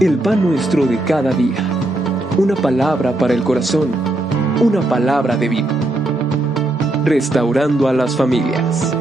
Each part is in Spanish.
el pan nuestro de cada día. Una palabra para el corazón, una palabra de vida. Restaurando a las familias.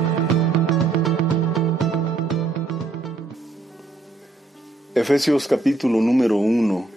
Efesios capítulo número 1,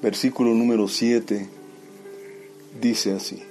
versículo número 7, dice así.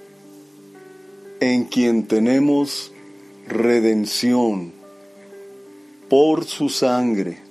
En quien tenemos redención por su sangre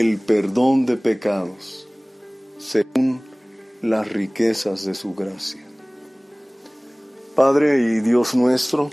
el perdón de pecados según las riquezas de su gracia. Padre y Dios nuestro,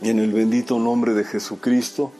en el bendito nombre de Jesucristo,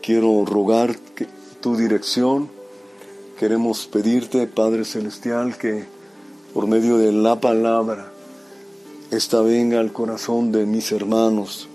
quiero rogar tu dirección. Queremos pedirte, Padre Celestial, que por medio de la palabra, esta venga al corazón de mis hermanos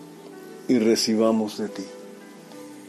y recibamos de ti.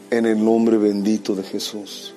En el nombre bendito de Jesús.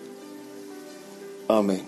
Amén.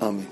Amén.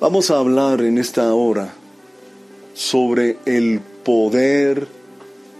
Vamos a hablar en esta hora sobre el poder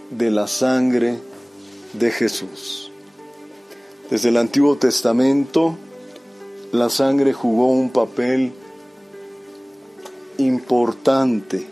de la sangre de Jesús. Desde el Antiguo Testamento, la sangre jugó un papel importante,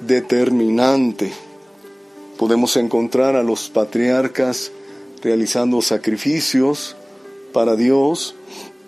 determinante. Podemos encontrar a los patriarcas realizando sacrificios para Dios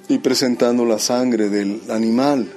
y presentando la sangre del animal.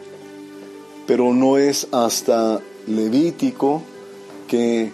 Pero no es hasta Levítico que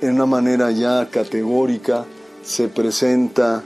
en una manera ya categórica se presenta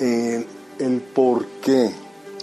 el, el porqué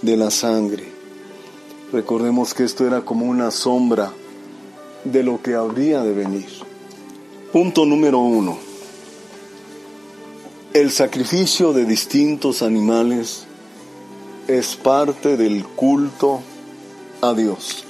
de la sangre. Recordemos que esto era como una sombra de lo que habría de venir. Punto número uno el sacrificio de distintos animales es parte del culto a Dios.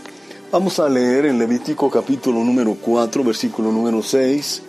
Vamos a leer en Levítico capítulo número 4, versículo número 6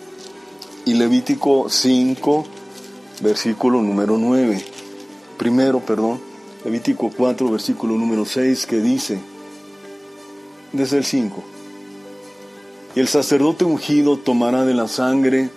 y Levítico 5, versículo número 9. Primero, perdón, Levítico 4, versículo número 6 que dice, desde el 5, y el sacerdote ungido tomará de la sangre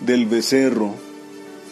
del becerro,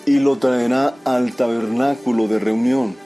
y lo traerá al tabernáculo de reunión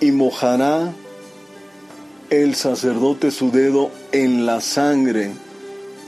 y mojará el sacerdote su dedo en la sangre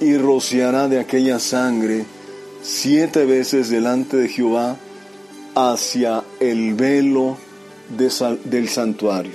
y rociará de aquella sangre siete veces delante de Jehová hacia el velo del santuario.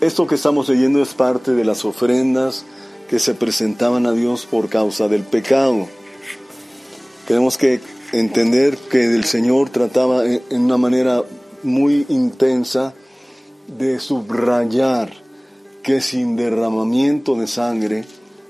Esto que estamos leyendo es parte de las ofrendas que se presentaban a Dios por causa del pecado. Queremos que entender que el Señor trataba en una manera muy intensa de subrayar que sin derramamiento de sangre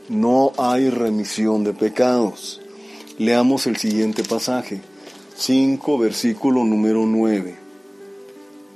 no hay remisión de pecados. Leamos el siguiente pasaje, 5, versículo número 9.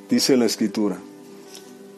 Dice la escritura,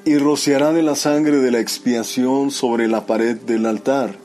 y rociará de la sangre de la expiación sobre la pared del altar,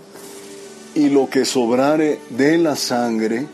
y lo que sobrare de la sangre,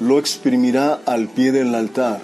lo exprimirá al pie del altar.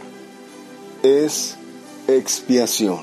Es expiación.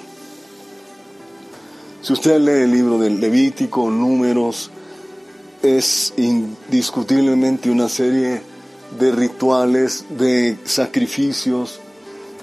Si usted lee el libro del Levítico, números, es indiscutiblemente una serie de rituales, de sacrificios,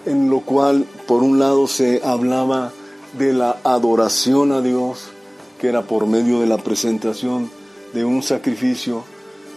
en lo cual por un lado se hablaba de la adoración a Dios, que era por medio de la presentación de un sacrificio,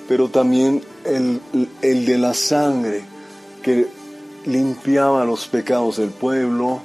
pero también el, de la sangre que limpiaba los pecados del pueblo,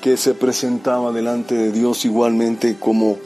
que se presentaba delante de Dios igualmente como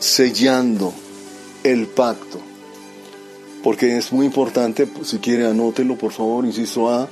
sellando el pacto. Porque es muy importante, si quiere anótelo por favor, inciso A,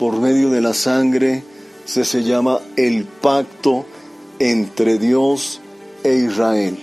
por medio de la sangre se, se llama el pacto entre Dios e Israel.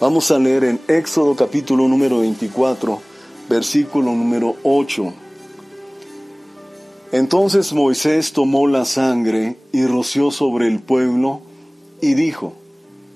Vamos a leer en Éxodo capítulo número 24, versículo número 8. Entonces Moisés tomó la sangre y roció sobre el pueblo y dijo,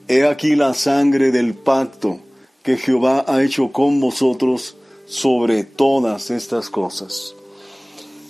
He aquí la sangre del pacto que Jehová ha hecho con vosotros sobre todas estas cosas.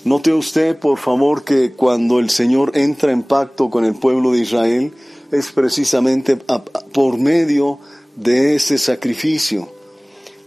Note usted, por favor, que cuando el Señor entra en pacto con el pueblo de Israel, es precisamente por medio de ese sacrificio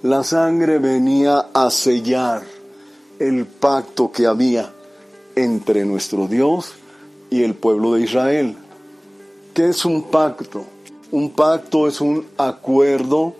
la sangre venía a sellar el pacto que había entre nuestro Dios y el pueblo de Israel. ¿Qué es un pacto? Un pacto es un acuerdo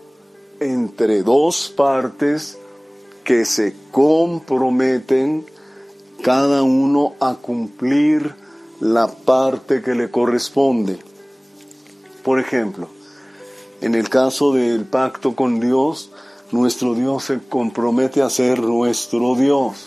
entre dos partes que se comprometen cada uno a cumplir la parte que le corresponde. Por ejemplo, en el caso del pacto con Dios, nuestro Dios se compromete a ser nuestro Dios.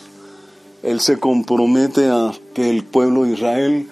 Él se compromete a que el pueblo de Israel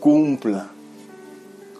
cumpla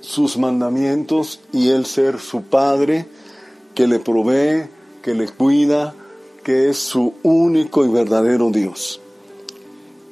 sus mandamientos y Él ser su Padre, que le provee, que le cuida, que es su único y verdadero Dios.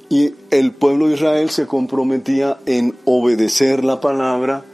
Y el pueblo de Israel se comprometía en obedecer la palabra,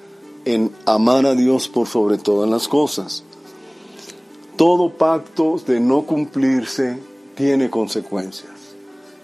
en amar a Dios por sobre todas las cosas. Todo pacto de no cumplirse tiene consecuencias.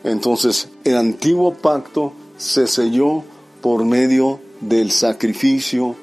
Entonces, el antiguo pacto se selló por medio del sacrificio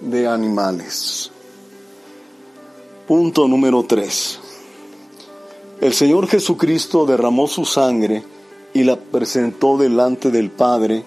de animales. Punto número 3. El Señor Jesucristo derramó su sangre y la presentó delante del Padre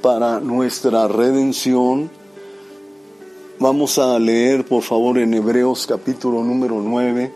para nuestra redención. Vamos a leer por favor en Hebreos capítulo número 9,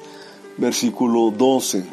versículo 12.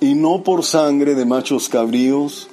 Y no por sangre de machos cabríos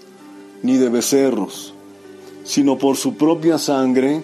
ni de becerros, sino por su propia sangre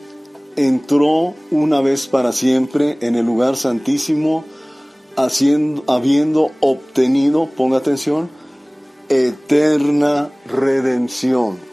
entró una vez para siempre en el lugar santísimo, haciendo, habiendo obtenido, ponga atención, eterna redención.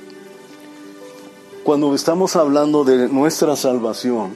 Cuando estamos hablando de nuestra salvación,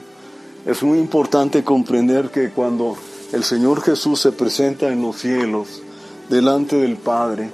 es muy importante comprender que cuando el Señor Jesús se presenta en los cielos, delante del Padre,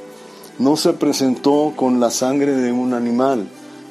no se presentó con la sangre de un animal,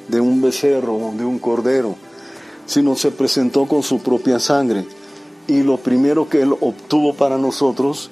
de un becerro, de un cordero, sino se presentó con su propia sangre. Y lo primero que Él obtuvo para nosotros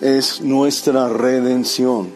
es nuestra redención.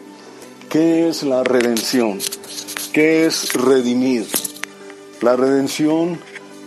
¿Qué es la redención? ¿Qué es redimir? La redención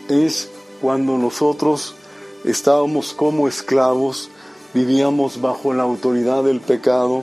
es cuando nosotros estábamos como esclavos, vivíamos bajo la autoridad del pecado,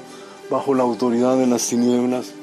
bajo la autoridad de las tinieblas,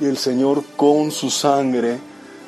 y el Señor con su sangre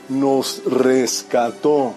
nos rescató,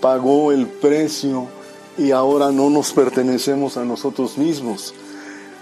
pagó el precio y ahora no nos pertenecemos a nosotros mismos,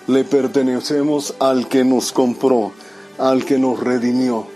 le pertenecemos al que nos compró, al que nos redimió.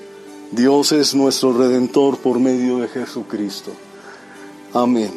Dios es nuestro redentor por medio de Jesucristo. Amén.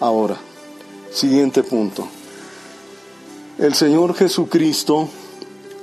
Ahora, siguiente punto. El Señor Jesucristo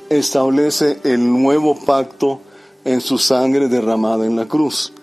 establece el nuevo pacto en su sangre derramada en la cruz.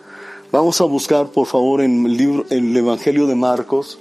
Vamos a buscar, por favor, en el, libro, el Evangelio de Marcos,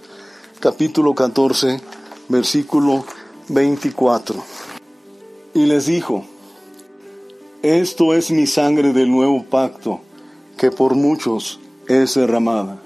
capítulo 14, versículo 24. Y les dijo, esto es mi sangre del nuevo pacto, que por muchos es derramada.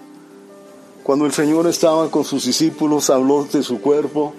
Cuando el Señor estaba con sus discípulos, habló de su cuerpo,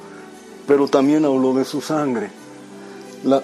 pero también habló de su sangre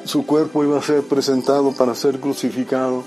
su cuerpo iba a ser presentado para ser crucificado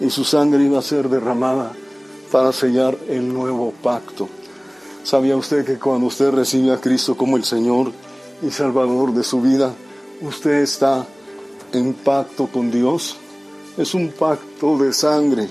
y su sangre iba a ser derramada para sellar el nuevo pacto. ¿Sabía usted que cuando usted recibe a Cristo como el Señor y Salvador de su vida, usted está en pacto con Dios? Es un pacto de sangre.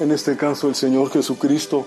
En este caso el Señor Jesucristo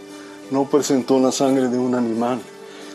no presentó la sangre de un animal,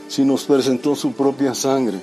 sino presentó su propia sangre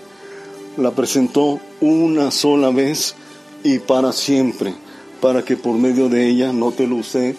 la presentó una sola vez y para siempre, para que por medio de ella, nótelo usted,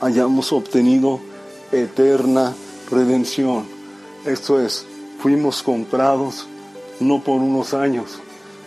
hayamos obtenido eterna redención. Esto es, fuimos comprados no por unos años,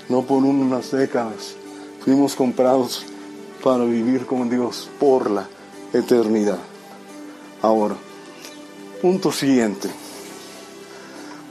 no por unas décadas, fuimos comprados para vivir con Dios por la eternidad. Ahora, punto siguiente.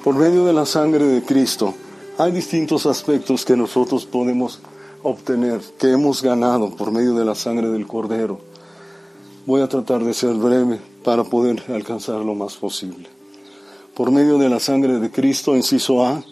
Por medio de la sangre de Cristo, hay distintos aspectos que nosotros podemos obtener, que hemos ganado por medio de la sangre del Cordero. Voy a tratar de ser breve para poder alcanzar lo más posible. Por medio de la sangre de Cristo, inciso A,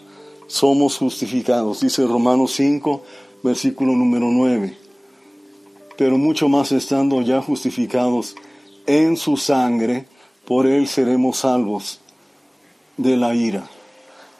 somos justificados, dice Romanos 5, versículo número 9. Pero mucho más estando ya justificados en su sangre, por él seremos salvos de la ira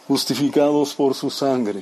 justificados por su sangre.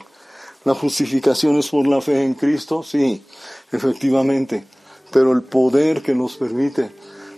La justificación es por la fe en Cristo, sí, efectivamente. pero el poder que nos permite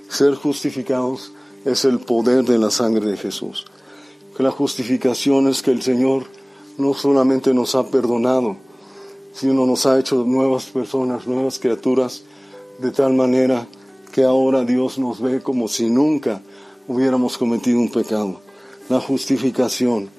ser justificados es el poder de la sangre de Jesús. La justificación es que el Señor no solamente nos ha perdonado, sino nos ha hecho nuevas personas, nuevas criaturas, de tal manera que ahora Dios nos ve como si nunca hubiéramos cometido un pecado. La justificación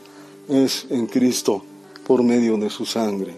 es en Cristo por medio de su sangre.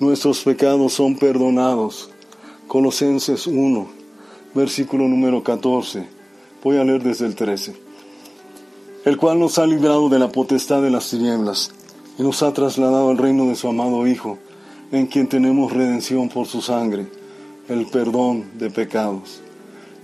Nuestros pecados son perdonados. Colosenses 1, versículo número 14. Voy a leer desde el 13. El cual nos ha librado de la potestad de las tinieblas y nos ha trasladado al reino de su amado Hijo, en quien tenemos redención por su sangre, el perdón de pecados.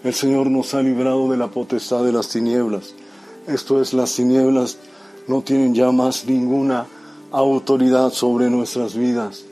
El Señor nos ha librado de la potestad de las tinieblas. Esto es, las tinieblas no tienen ya más ninguna autoridad sobre nuestras vidas.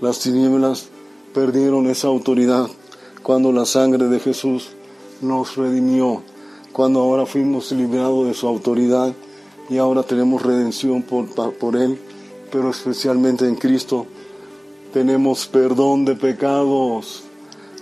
Las tinieblas perdieron esa autoridad cuando la sangre de Jesús nos redimió, cuando ahora fuimos librados de su autoridad y ahora tenemos redención por, por Él, pero especialmente en Cristo tenemos perdón de pecados.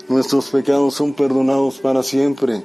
Nuestros pecados son perdonados para siempre.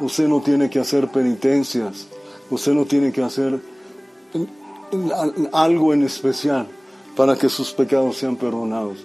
Usted no tiene que hacer penitencias. Usted no tiene que hacer algo en especial para que sus pecados sean perdonados.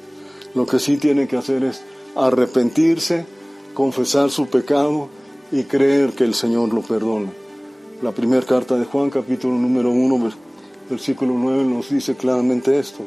Lo que sí tiene que hacer es arrepentirse, confesar su pecado y creer que el Señor lo perdona. La primera carta de Juan, capítulo número 1, versículo 9, nos dice claramente esto,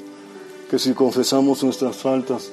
que si confesamos nuestras faltas,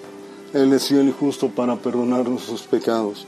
Él es fiel y justo para perdonar nuestros pecados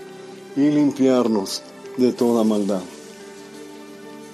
y limpiarnos de toda maldad.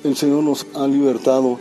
El Señor nos ha libertado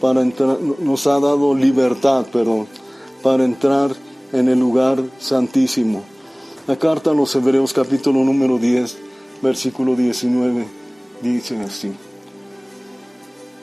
para entrar, nos ha dado libertad, perdón, para entrar en el lugar santísimo. La carta a los Hebreos capítulo número 10, versículo 19, dice así.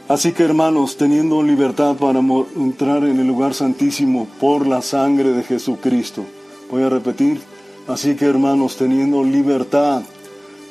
Así que hermanos, teniendo libertad para entrar en el lugar santísimo por la sangre de Jesucristo. Voy a repetir. Así que hermanos, teniendo libertad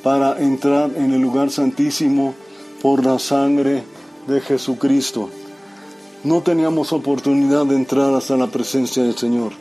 para entrar en el lugar santísimo por la sangre de Jesucristo no teníamos oportunidad de entrar hasta la presencia del Señor.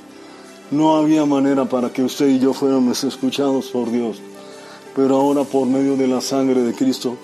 No había manera para que usted y yo fuéramos escuchados por Dios. Pero ahora por medio de la sangre de Cristo,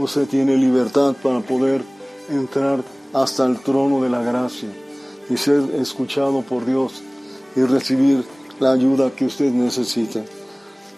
usted tiene libertad para poder entrar hasta el trono de la gracia y ser escuchado por Dios y recibir la ayuda que usted necesita.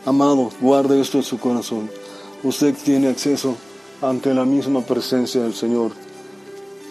Amado, guarde esto en su corazón. Usted tiene acceso ante la misma presencia del Señor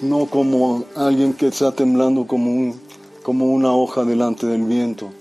no como alguien que está temblando como, un, como una hoja delante del viento,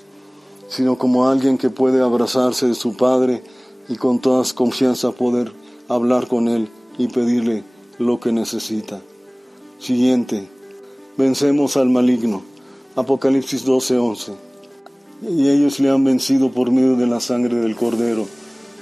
sino como alguien que puede abrazarse de su Padre y con toda confianza poder hablar con Él y pedirle lo que necesita. Siguiente, vencemos al maligno. Apocalipsis 12:11. Y ellos le han vencido por medio de la sangre del cordero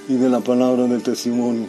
y de la palabra del testimonio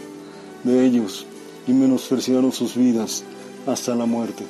de ellos y menospreciaron sus vidas hasta la muerte.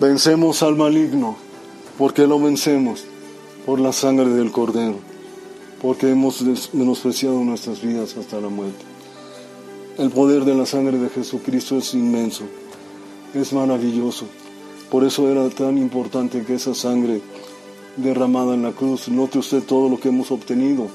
Vencemos al maligno. ¿Por qué lo vencemos? Por la sangre del Cordero. Porque hemos menospreciado nuestras vidas hasta la muerte. El poder de la sangre de Jesucristo es inmenso. Es maravilloso. Por eso era tan importante que esa sangre derramada en la cruz, note usted todo lo que hemos obtenido,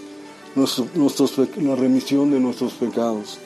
la remisión de nuestros pecados.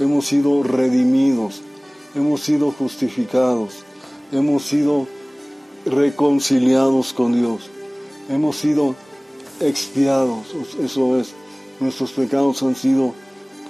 Hemos sido redimidos, hemos sido justificados, hemos sido reconciliados con Dios, hemos sido expiados, eso es, nuestros pecados han sido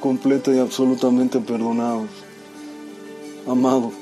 completa y absolutamente perdonados. Amado,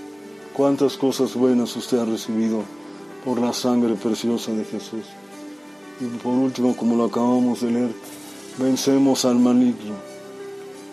cuántas cosas buenas usted ha recibido por la sangre preciosa de Jesús. Y por último, como lo acabamos de leer, vencemos al maligno.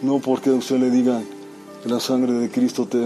No porque usted le diga, que la sangre de Cristo te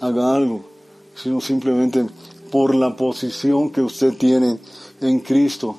haga algo, sino simplemente por la posición que usted tiene en Cristo,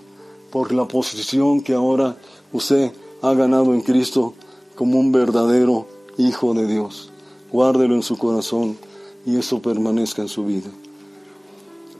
por la posición que ahora usted ha ganado en Cristo como un verdadero Hijo de Dios. Guárdelo en su corazón y eso permanezca en su vida.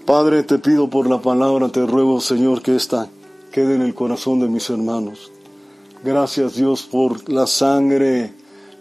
Padre, te pido por la palabra, te ruego, Señor, que esta quede en el corazón de mis hermanos. Gracias, Dios, por la sangre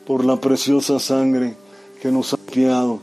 por la preciosa sangre que nos ha criado,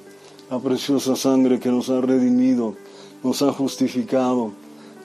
la preciosa sangre que nos ha redimido, nos ha justificado.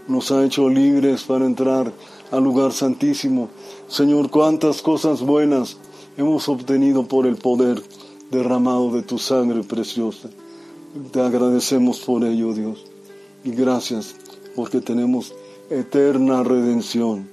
nos ha hecho libres para entrar al lugar santísimo. Señor, cuántas cosas buenas hemos obtenido por el poder derramado de tu sangre preciosa. Te agradecemos por ello, Dios. Y gracias porque tenemos eterna redención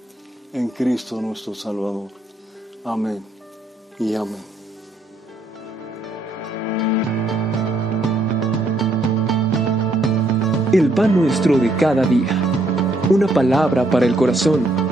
en Cristo nuestro Salvador. Amén y amén. El pan nuestro de cada día. Una palabra para el corazón.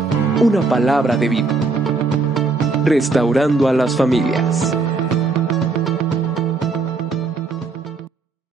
Una palabra de vida. Restaurando a las familias.